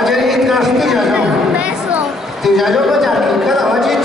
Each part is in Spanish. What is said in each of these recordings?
Haceri İtkars'ı diyeceğim. Diyeceğim ama çarkın kadar hacit.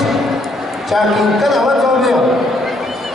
Çarkın kadar hacit olmuyor.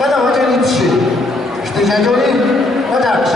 Kadar haceri itişi. İşte diyeceğim o çarkı.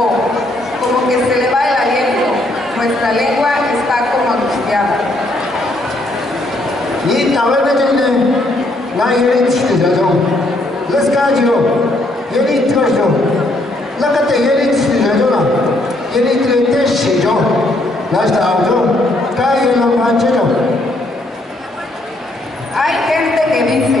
Hay gente que dice,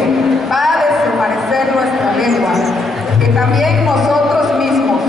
va a desaparecer nuestra lengua, que también nosotros mismos,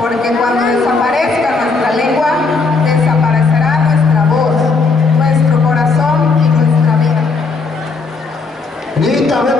porque cuando desaparezca nuestra lengua, desaparecerá nuestra voz, nuestro corazón y nuestra vida. Ni también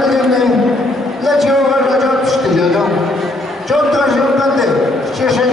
支持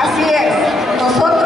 Así es, nosotros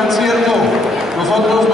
gran cierto. Nosotros